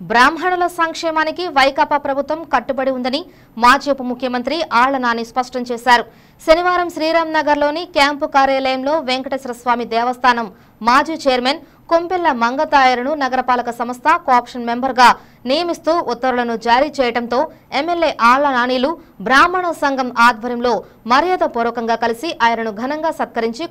బ్రాహ్మణుల సంక్షేమానికి వైకాపా ప్రభుత్వం కట్టుబడి ఉందని మాజీ ఉప ముఖ్యమంత్రి ఆళ్ళ నాని స్పష్టం చేశారు. శనివారం శ్రీరామ్ నగర్లోని క్యాంపు కార్యాలయంలో వెంకటేశ్వర స్వామి దేవస్థానం మాజీ చైర్మన్ కొంపెల్ల మంగతాయరును నగరపాలక సంస్థ కోఆప్షన్ మెంబర్గా నియమిస్తూ ఉత్తర్వులను జారీ చేయడంతో ఎమ్మెల్యే ఆళ్ళ నానీలు బ్రాహ్మణ సంఘం ఆధ్వర్యంలో మర్యాదపూర్వకంగా కలిసి ఆయనను ఘనంగా సత్కరించి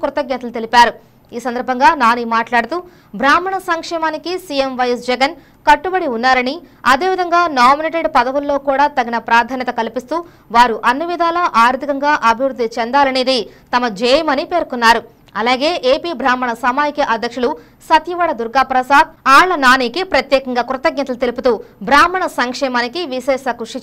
కృతజ్ఞతలు తెలిపారు. ఈ సందర్భంగా నాని మాట్లాడుతూ బ్రాహ్మణ సంక్షేమానికి సీఎం వైఎస్ జగన్ కట్టుబడి ఉన్నారని అదేవిధంగా నామినేటెడ్ పదవుల్లో కూడా తగిన ప్రాధాన్యత కల్పిస్తూ వారు అన్ని విధాలా ఆర్థికంగా అభివృద్ధి చెందాలనేది తమ జేయమని పేర్కొన్నారు. అలాగే ఏపీ బ్రాహ్మణ సమాఖ్య అధ్యక్షులు సత్యవాడ దుర్గాప్రసాద్ ఆళ్ళ నానికి ప్రత్యేకంగా కృతజ్ఞతలు తెలుపుతూ బ్రాహ్మణ సంక్షేమానికి విశేష కృషి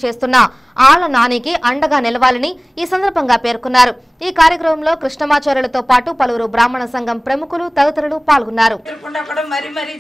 చేస్తున్న ఆళ్ళ నానికి అండగా నిలవాలని ఈ సందర్భంగా పేర్కొన్నారు. ఈ కార్యక్రమంలో కృష్ణమాచార్యులతో పాటు పలువురు బ్రాహ్మణ సంఘం ప్రముఖులు తదితరులు పాల్గొన్నారు.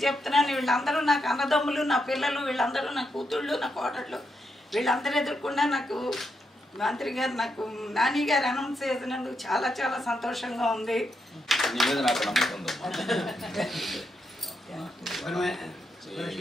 చెప్తున్నాను వీళ్ళందరూ నాకు అన్నదమ్ములు నా పిల్లలు వీళ్ళందరూ నా కూతుళ్ళు నా కోడళ్ళు వీళ్ళందరూ నాకు మంత్రి గారు నాకు నాని గారు అనౌన్స్ చేసినందుకు చాలా చాలా సంతోషంగా ఉంది. నాకు నమ్మకం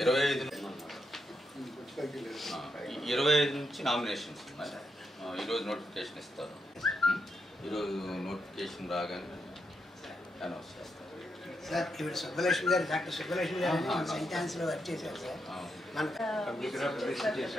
ఇరవై ఐదు ఇరవై ఐదు నుంచి నామినేషన్స్ ఉన్నాయి. ఈరోజు నోటిఫికేషన్ ఇస్తారు ఈరోజు నోటిఫికేషన్ రాగానే అనౌన్స్ చేస్తాను. సార్ ఇప్పుడు సుబ్బలక్ష్మి గారు డాక్టర్ సుబ్బలక్ష్మి గారు సెంటాన్స్లో వర్క్ చేశారు సార్. మన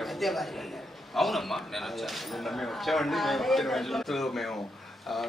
అదే అవునమ్మా నేను మేము వచ్చామండి మేము వచ్చిన మేము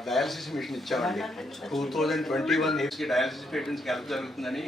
డయాలసిస్ మిషన్ ఇచ్చామండి. టూ థౌజండ్ ట్వంటీ వన్కి డయాలసిస్ పేషెంట్స్కి హెల్ప్ జరుగుతుందని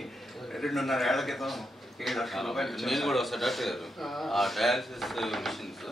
రెండున్నర ఏళ్ళ క్రితం ఏడు లక్షల రూపాయలు ఇచ్చాం నేను కూడా వస్తాను డాక్టర్ గారు ఆ. డయాలసిస్ మిషన్స్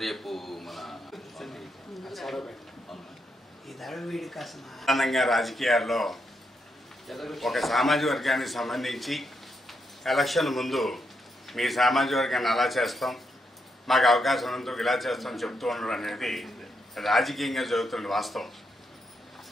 రేపు మన అవునా? ఈ దళ వీడి కాసిన రాజకీయాల్లో ఒక సామాజిక వర్గానికి సంబంధించి ఎలక్షన్ ముందు మీ సామాజిక వర్గాన్ని అలా చేస్తాం మాకు అవకాశం ఉన్నందుకు ఇలా చేస్తాం చెప్తూ ఉండడం అనేది రాజకీయంగా జరుగుతున్న వాస్తవం.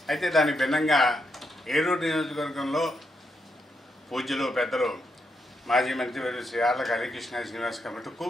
అయితే దానికి భిన్నంగా ఏలూరు నియోజకవర్గంలో పూజ్యులు పెద్దలు మాజీ మంత్రివర్యులు శ్రీ ఆర్ల హరికృష్ణ శ్రీనివాస్ కమిటీకు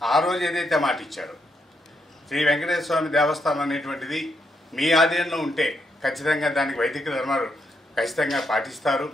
ఆ రోజు ఏదైతే మాట ఇచ్చారో శ్రీ వెంకటేశ్వర స్వామి దేవస్థానం అనేటువంటిది మీ ఆధీనంలో ఉంటే ఖచ్చితంగా దానికి వైదిక ధర్మాలు ఖచ్చితంగా పాటిస్తారు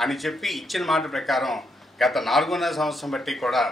అని చెప్పి ఇచ్చిన మాట ప్రకారం గత నాలుగున్నర సంవత్సరం బట్టి కూడా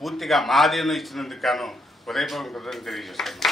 పూర్తిగా మా ఆధీనంలో ఇచ్చినందుకు గాను ఉదయపూర్వక కృతజ్ఞతలు తెలియజేస్తున్నాను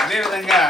అదేవిధంగా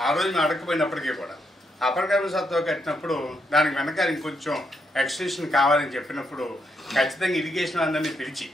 ఆ రోజు మేము అడగకపోయినప్పటికీ కూడా అపరకర్మ సత్వ కట్టినప్పుడు దానికి వెనకాల ఇంకొంచెం ఎక్స్టెన్షన్ కావాలని చెప్పినప్పుడు ఖచ్చితంగా ఇరిగేషన్ అందరినీ పిలిచి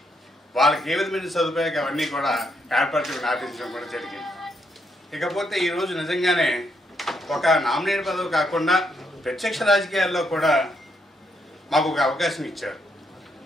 వాళ్ళకి ఏ విధమైన సదుపాయాలు అవన్నీ కూడా ఏర్పాటు ఆదేశించడం కూడా జరిగింది. ఇకపోతే ఈరోజు నిజంగానే ఒక నామినేట్ పదవి కాకుండా ప్రత్యక్ష రాజకీయాల్లో కూడా మాకు ఒక అవకాశం ఇచ్చారు.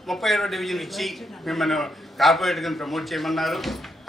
ముప్పై ఏడో డివిజన్ ఇచ్చి మిమ్మల్ని కార్పొరేట్గా ప్రమోట్ చేయమన్నారు.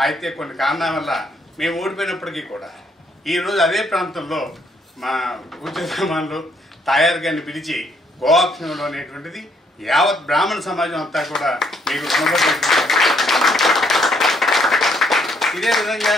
అయితే కొన్ని కారణాల వల్ల మేము ఓడిపోయినప్పటికీ కూడా ఈరోజు అదే ప్రాంతంలో మా ఉద్యోగమానులు తాయారు గారిని పిలిచి కోఆప్షన్లో అనేటువంటిది యావత్ బ్రాహ్మణ సమాజం అంతా కూడా మీకు. ఇదే విధంగా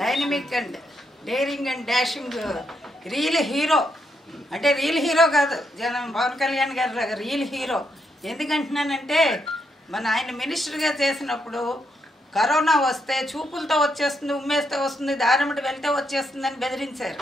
dynamic and daring and dashing real hero. అంటే రియల్ హీరో కాదు జనం పవన్ కళ్యాణ్ గారు రియల్ హీరో. ఎందుకంటున్నానంటే మన ఆయన మినిస్టర్గా చేసినప్పుడు కరోనా వస్తే చూపులతో వచ్చేస్తుంది ఉమ్మేస్తే వస్తుంది దారమిటి వెళ్తే వచ్చేస్తుందని బెదిరించారు.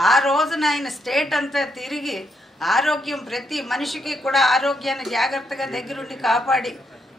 ఆ రోజున ఆయన స్టేట్ అంతా తిరిగి ఆరోగ్యం ప్రతి మనిషికి కూడా ఆరోగ్యాన్ని జాగ్రత్తగా దగ్గరుండి కాపాడి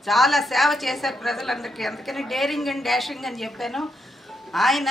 చాలా సేవ చేశారు ప్రజలందరికీ. అందుకని డేరింగ్ అండ్ డాషింగ్ అని చెప్పాను. ఆయన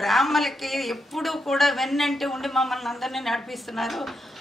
బ్రాహ్మలకి ఎప్పుడూ కూడా వెన్నంటే ఉండి మమ్మల్ని అందరినీ నడిపిస్తున్నారు.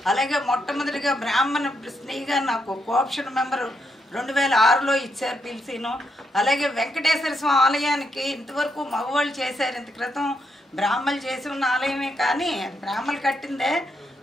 అలాగే మొట్టమొదటిగా బ్రాహ్మణ స్నేహిగా నాకు కోఆప్షన్ మెంబరు రెండు వేల ఆరులో ఇచ్చారు పిలిచిను అలాగే వెంకటేశ్వర స్వామి ఆలయానికి ఇంతవరకు మగవాళ్ళు చేశారు. ఇంత క్రితం బ్రాహ్మలు చేసి ఉన్న ఆలయమే కానీ బ్రాహ్మలు కట్టిందే.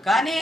కానీ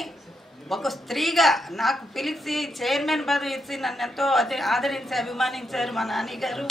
ఒక స్త్రీగా నాకు పిలిచి చైర్మన్ పదవి ఇచ్చి నన్ను ఎంతో అది ఆదరించి అభిమానించారు మా నాన్నగారు.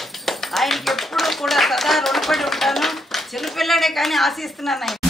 ఆయనకి ఎప్పుడూ కూడా సదా రుణపడి ఉంటాను. చిన్నపిల్లాడే కానీ ఆశిస్తున్నాను ఆయన.